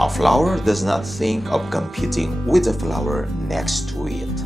A flower does not think of competing with the flower next to it.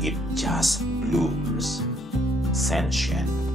It just blooms. Zen Shin.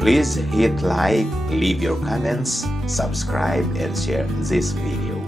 Please hit like, leave your comments, subscribe and share this video.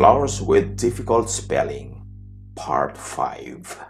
Flowers with difficult spelling, part 5.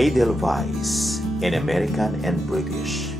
Edelweiss in American and British,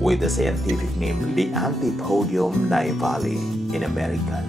with the scientific name Leontopodium nivale in American,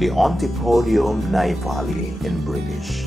Leontopodium nivale in British.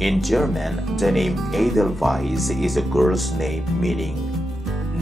In German, the name Edelweiss is a girl's name meaning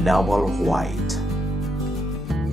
noble white.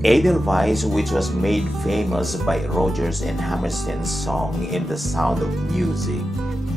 Edelweiss, which was made famous by Rodgers and Hammerstein's song In the Sound of Music,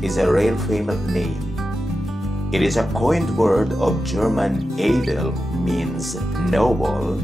is a rare famous name. It is a coined word of German Edel means noble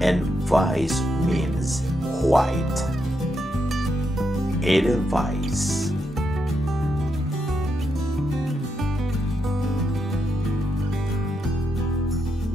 and Weiss means white. Edelweiss.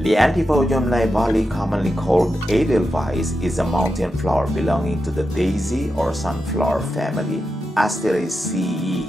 Leontopodium nivale, commonly called Edelweiss, is a mountain flower belonging to the daisy or sunflower family Asteraceae.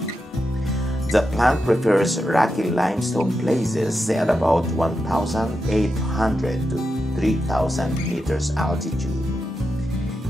The plant prefers rocky limestone places at about 1,800 to 3,000 meters altitude.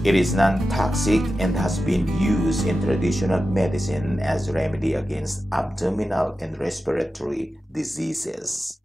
It is non-toxic and has been used in traditional medicine as a remedy against abdominal and respiratory diseases.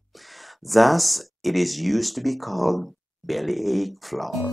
Thus, it is used to be called bellyache flower.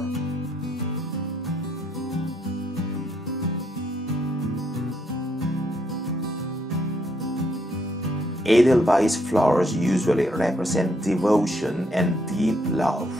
Edelweiss flowers usually represent devotion and deep love.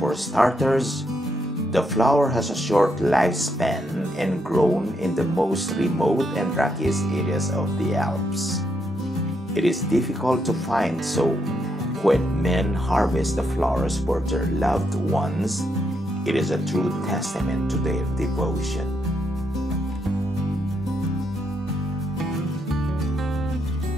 For starters, the flower has a short lifespan and grown in the most remote and rockiest areas of the Alps. It is difficult to find, so when men harvest the flowers for their loved ones, it is a true testament to their devotion.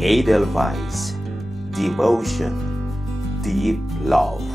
Edelweiss, devotion, deep love.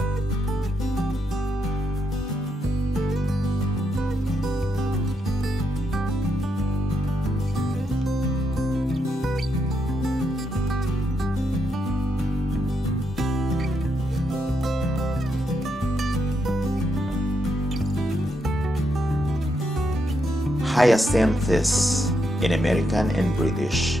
Hyacinthus in American and British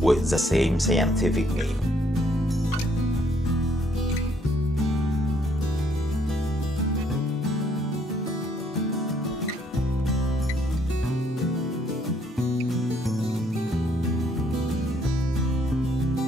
with the same scientific name.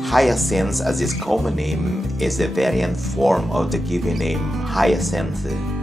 Hyacinth as its common name is a variant form of the given name hyacinth.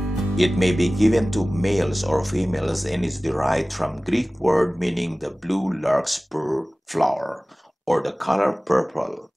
It may be given to males or females and is derived from Greek word meaning the blue larkspur flower or the color purple.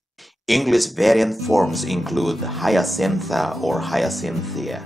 English variant forms include hyacintha or hyacinthia.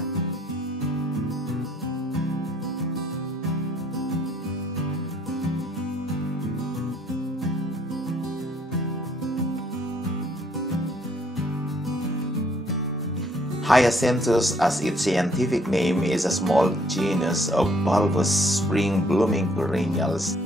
Hyacinthus, as its scientific name, is a small genus of bulbous spring-blooming perennials,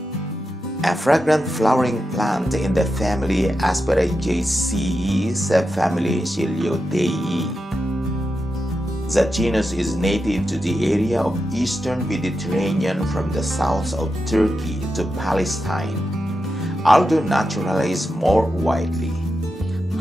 a fragrant flowering plant in the family Asparagaceae subfamily Scilloideae. The genus is native to the area of eastern Mediterranean from the south of Turkey to Palestine, although naturalized more widely.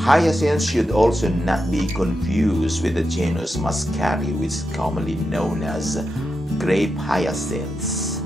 Hyacinth should also not be confused with the genus Muscari which is commonly known as grape hyacinths.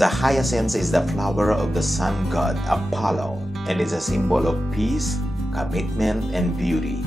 The hyacinth is the flower of the sun god Apollo and is a symbol of peace, commitment, and beauty,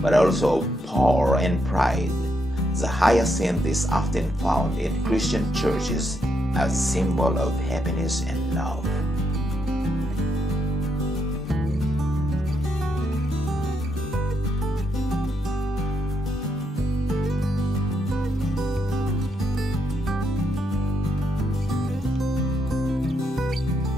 but also of power and pride. The hyacinth is often found in Christian churches as a symbol of happiness and love.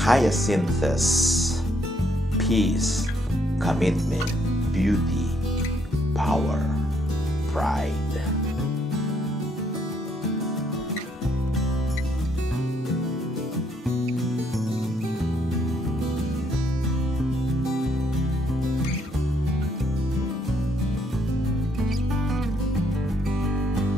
Hyacinthus peace, commitment, beauty, power, pride.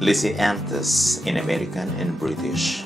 Lisianthus in American and British.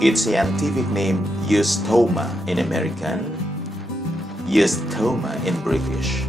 Its scientific name Eustoma in American, Eustoma in British.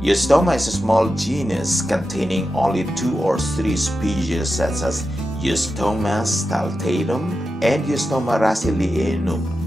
Eustoma is a small genus containing only two or three species such as Eustoma styleatum and Eustoma russellianum.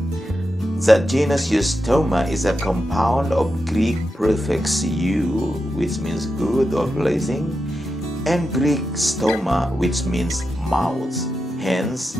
The genus Eustoma is a compound of Greek prefix "eu," which means good or blessing, and Greek stoma, which means mouth, hence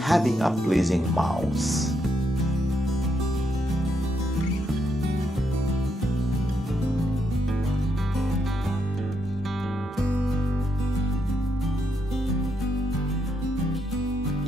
having a pleasing mouth.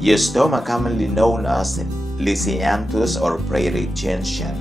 Eustoma, commonly known as Lisianthus or prairie gentian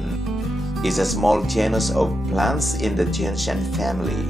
is a small genus of plants in the gentian family.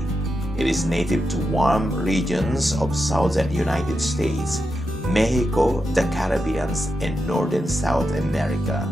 It is native to warm regions of southern United States, Mexico, the Caribbean, and northern South America.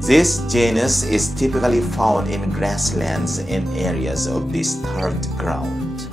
This genus is typically found in grasslands and areas of disturbed ground.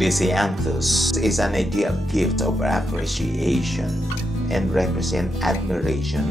Lisianthus is an ideal gift of appreciation and represent admiration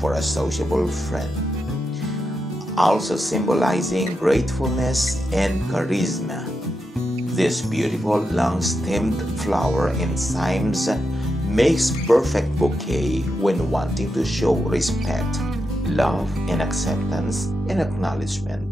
for a sociable friend, also symbolizing gratefulness and charisma. This beautiful long-stemmed flower in cymes makes perfect bouquet when wanting to show respect, love, and acceptance and acknowledgement.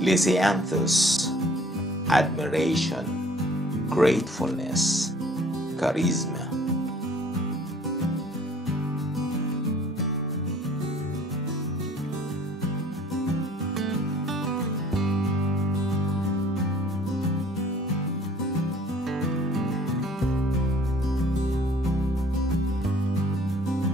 Lisianthus, admiration, gratefulness, charisma.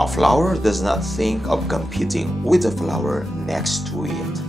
A flower does not think of competing with the flower next to it.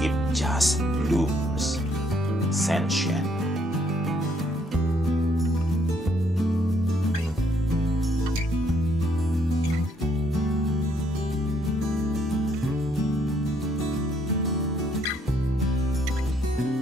It just blooms, Zen Shin.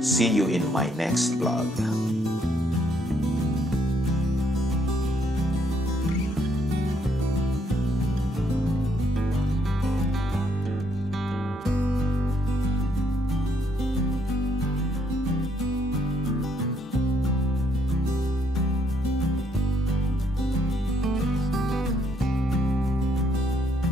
See you in my next vlog.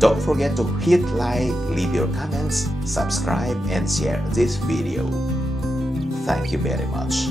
Don't forget to hit like, leave your comments, subscribe, and share this video. Thank you very much.